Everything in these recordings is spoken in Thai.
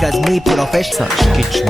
Cause me professional Such kitchen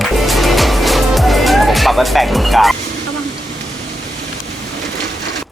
ผมปรับไว้แปลกตรงกลาง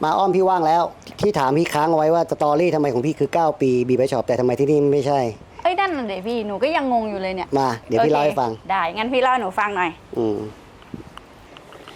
มาอ้อมพี่ว่างแล้วที่ถามพี่ค้างเอาไว้ว่าสตอรี่ทำไมของพี่คือ 9 ปีบีไปช็อปแต่ทำไมที่นี่ไม่ใช่ เอ้ยนั่นน่ะเดี๋ยวพี่หนูก็ยังงงอยู่เลยเนี่ยมาเดี๋ยวพี่โอคเล่าให้ฟัง ได้ งั้นพี่เล่าให้หนูฟังหน่อย อืม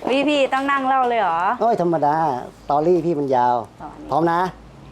พี่พี่ต้องนั่งเล่าเลยเหรอ โอ้ยธรรมดาสตอรี่พี่มันยาวอ๋อนี่พร้อมนะ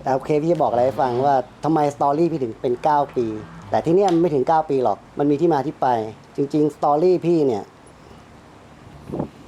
แต่โอเคพี่จะบอกอะไรให้ฟังว่าทำไมสตอรี่พี่ถึงเป็น 9 ปี แต่ที่เนี่ยไม่ถึง 9 ปีหรอก มันมีที่มาที่ไป จริง ๆ สตอรี่พี่เนี่ย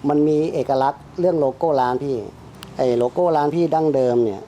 มันมีเอกลักษณ์เรื่องโลโก้ร้านพี่ไอ้โลโก้ร้านพี่ดั้งเดิมเนี่ย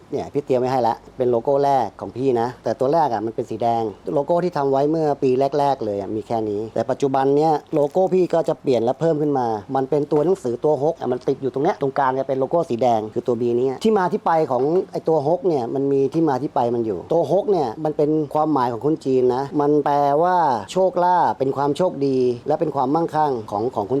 เนี่ยพี่เตรียมไว้ให้แล้วเป็นโลโก้แรกของพี่นะ แต่ตัวแรกอะมันเป็นสีแดง โลโก้ที่ทำไว้เมื่อปีแรก ๆ เลยอะมีแค่นี้ แต่ปัจจุบันเนี้ยโลโก้พี่ก็จะเปลี่ยนและเพิ่มขึ้นมา มันเป็นตัวหนังสือตัวฮกอะมันติดอยู่ตรงเนี้ยตรงกลางจะเป็นโลโก้สีแดงคือตัว B เนี้ที่มาที่ไปของไอตัวฮกเนี่ยมันมีที่มาที่ไปมันอยู่ ตัวฮกเนี่ยมันเป็นความหมายของคนจีนนะมันแปลว่าโชคลาภเป็นความโชคดี และเป็นความมั่งคั่งของของคน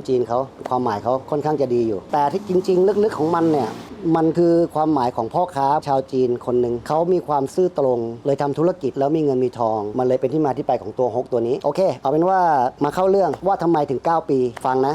จีนเขาความหมายเขาค่อนข้างจะดีอยู่ แต่ที่จริง ๆ ลึกๆของมันเนี่ยมันคือความหมายของพ่อค้าชาวจีนคนหนึ่งเขามีความซื่อตรง เลยทำธุรกิจแล้วมีเงินมีทอง มันเลยเป็นที่มาที่ไปของตัวฮกตัวนี้ โอเค เอาเป็นว่ามาเข้าเรื่องว่าทำไมถึง 9 ปีฟังนะ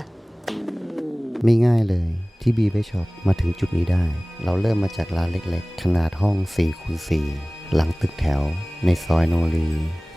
ไม่ง่ายเลยที่บี b บช็อปมาถึงจุดนี้ได้ เราเริ่มมาจากร้านเล็กๆ ขนาดห้อง4คูณ4หลังตึกแถว ในซอยโนรี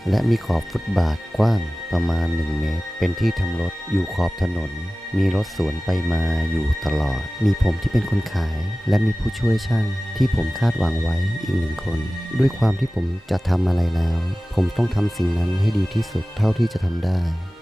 และมีขอบฟุตบาทกว้างประมาณ 1 เมตร เป็นที่ทำรถอยู่ขอบถนน มีรถสวนไปมาอยู่ตลอด มีผมที่เป็นคนขาย และมีผู้ช่วยช่าง ที่ผมคาดหวังไว้อีกหนึ่งคน ด้วยความที่ผมจะทำอะไรแล้ว ผมต้องทำสิ่งนั้นให้ดีที่สุดเท่าที่จะทำได้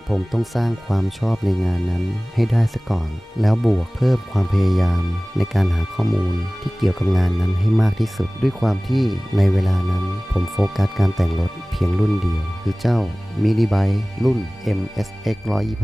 ผมต้องสร้างความชอบในงานนั้นให้ได้ซะก่อน แล้วบวกเพิ่มความพยายามในการหาข้อมูลที่เกี่ยวกับงานนั้นให้มากที่สุด ด้วยความที่ในเวลานั้น ผมโฟกัสการแต่งรถเพียงรุ่นเดียว คือเจ้า Mini b i รุ่น MSX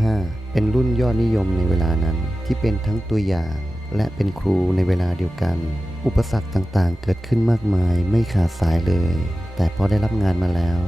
125 เป็นรุ่นยอดนิยมในเวลานั้น ที่เป็นทั้งตัวอย่าง และเป็นครูในเวลาเดียวกัน อุปสรรคต่างๆ เกิดขึ้นมากมายไม่ขาดสายเลย แต่พอได้รับงานมาแล้ว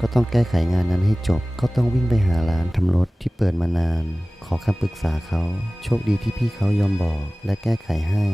ก็ต้องแก้ไขงานนั้นให้จบ ก็ต้องวิ่งไปหาร้านทำรถที่เปิดมานาน ขอคำปรึกษาเขา โชคดีที่พี่เขายอมบอกและแก้ไขให้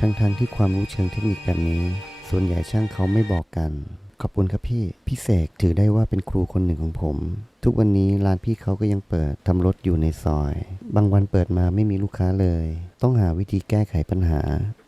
ทั้งๆทที่ความรู้เชิงเทคนิคแบบนี้ ส่วนใหญ่ช่างเขาไม่บอกกัน ขอบคุณครับพี่ พี่เสกถือได้ว่าเป็นครูคนหนึ่งของผม ทุกวันนี้ร้านพี่เขาก็ยังเปิดทำรถอยู่ในซอย บางวันเปิดมาไม่มีลูกค้าเลย ต้องหาวิธีแก้ไขปัญหา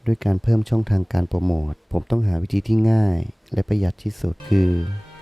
ด้วยการเพิ่มช่องทางการโปรโมท ผมต้องหาวิธีที่ง่าย และประหยัดที่สุดคือ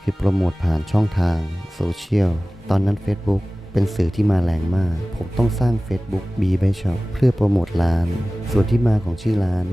คือโปรโมทผ่านช่องทางโซเชียล ตอนนั้น Facebook เป็นสื่อที่มาแรงมาก ผมต้องสร้าง Facebook B b y Shop เพื่อโปรโมทร้าน ส่วนที่มาของชื่อร้าน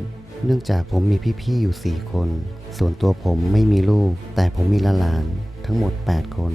เนื่องจากผมมีพี่ ๆ อยู่ 4 คน ส่วนตัวผมไม่มีลูก แต่ผมมีลหลาน ทั้งหมด 8 คน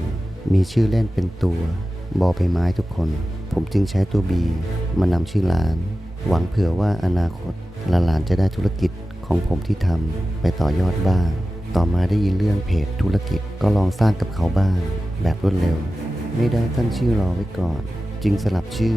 มีชื่อเล่นเป็นตัว บอใบไม้ทุกคน ผมจึงใช้ตัว B มานำชื่อร้าน หวังเผื่อว่าอนาคตลหลานจะได้ธุรกิจของผมที่ทำไปต่อยอดบ้าง ต่อมาได้ยินเรื่องเพจธุรกิจก็ลองสร้างกับเขาบ้าง แบบรวดเร็ว ไม่ได้ตั้งชื่อรอไว้ก่อน จึงสลับชื่อ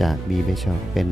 จาก B b Shop เป็น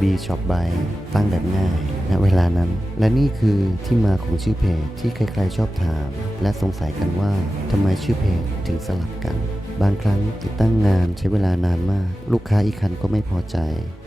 B Shop by ตั้งแบบง่ายณเวลานั้น และนี่คือที่มาของชื่อเพจที่ใครๆชอบถาม และสงสัยกันว่าทำไมชื่อเพจถึงสลับกัน บางครั้งติดตั้งงานใช้เวลานานมาก ลูกค้าอีกคันก็ไม่พอใจ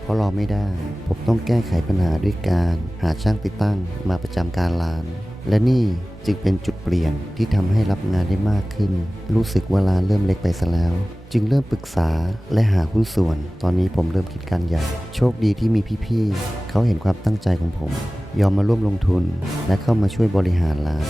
เพราะรอไม่ได้ ผมต้องแก้ไขปัญหาด้วยการหาช่างติดตั้งมาประจำการร้าน และนี่จึงเป็นจุดเปลี่ยนที่ทำให้รับงานได้มากขึ้น รู้สึกว่าร้านเริ่มเล็กไปซะแล้ว จึงเริ่มปรึกษาและหาหุ้นส่วน ตอนนี้ผมเริ่มคิดการใหญ่ โชคดีที่มีพี่ๆ เขาเห็นความตั้งใจของผม ยอมมาร่วมลงทุน และเข้ามาช่วยบริหารร้าน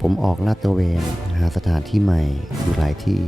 ผมออกลาดตระเวน หาสถานที่ใหม่อยู่หลายที่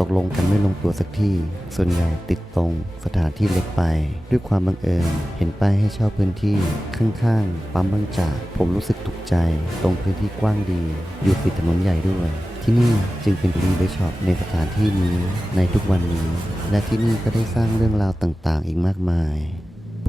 ตกลงกันไม่ลงตัวสักที่ ส่วนใหญ่ติดตรงสถานที่เล็กไป ด้วยความบังเอิญเห็นป้ายให้เช่าพื้นที่ข้างๆปั๊มบางจาก ผมรู้สึกถูกใจ ตรงพื้นที่กว้างดี อยู่ติดถนนใหญ่ด้วย ที่นี่จึงเป็นรีเบช็อปในสถานที่นี้ในทุกวันนี้ และที่นี่ก็ได้สร้างเรื่องราวต่างๆ อีกมากมาย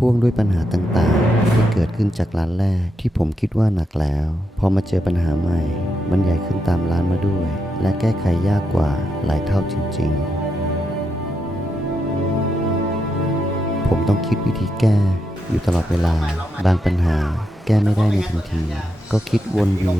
พ่วงด้วยปัญหาต่างๆ ที่เกิดขึ้นจากร้านแรกที่ผมคิดว่าหนักแล้ว พอมาเจอปัญหาใหม่ มันใหญ่ขึ้นตามร้านมาด้วย และแก้ไขยากกว่าหลายเท่าจริง ๆ ผมต้องคิดวิธีแก้อยู่ตลอดเวลา บางปัญหาแก้ไม่ได้ในทันที ก็คิดวนเวียน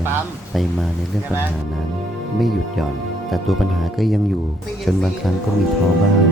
ไปมาในเรื่องปัญหานั้น ไม่หยุดหย่อน แต่ตัวปัญหาก็ยังอยู่ จนบางครั้งก็มีท้อบ้าง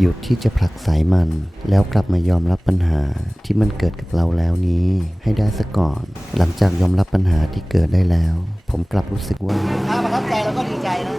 หยุดที่จะผลักไสมัน แล้วกลับมายอมรับปัญหาที่มันเกิดกับเราแล้วนี้ ให้ได้ซะก่อน หลังจากยอมรับปัญหาที่เกิดได้แล้ว ผมกลับรู้สึกว่าถ้าประทับใจเราก็ดีใจนะ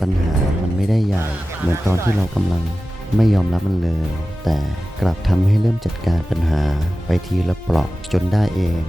ปัญหามันไม่ได้ใหญ่ เหมือนตอนที่เรากำลังไม่ยอมรับมันเลย แต่กลับทำให้เริ่มจัดการปัญหาไปทีละเปลาะจนได้เอง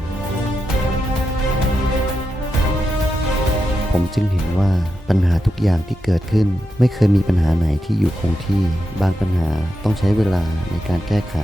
ผมจึงเห็นว่าปัญหาทุกอย่างที่เกิดขึ้น ไม่เคยมีปัญหาไหนที่อยู่คงที่ บางปัญหาต้องใช้เวลาในการแก้ไข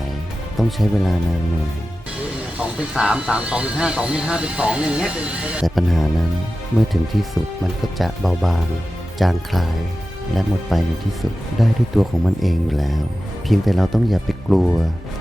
ต้องใช้เวลานานหน่อยสองเป็นสามสามสองเป็นห้าสองเป็นห้าเป็นสองอย่างเงี้ยแต่ปัญหานั้นเมื่อถึงที่สุดมันก็จะเบาบาง จางคลาย และหมดไปในที่สุดได้ด้วยตัวของมันเองอยู่แล้ว เพียงแต่เราต้องอย่าไปกลัว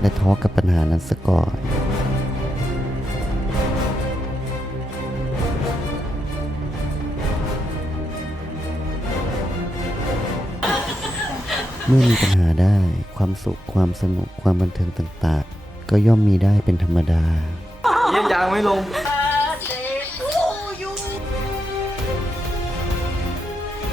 และท้อกับปัญหานั้นซะก่อน เมื่อมีปัญหาได้ความสุขความสนุกความบันเทิงต่างๆ ก็ย่อมมีได้เป็นธรรมดา เยี่ยมยางไม่ลง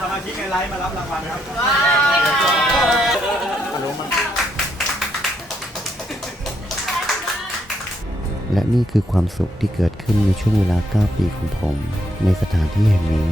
สมาชิกในไลฟ์มารับรางวัลครับ และนี่คือความสุขที่เกิดขึ้นในช่วงเวลา 9 ปีของผม ในสถานที่แห่งนี้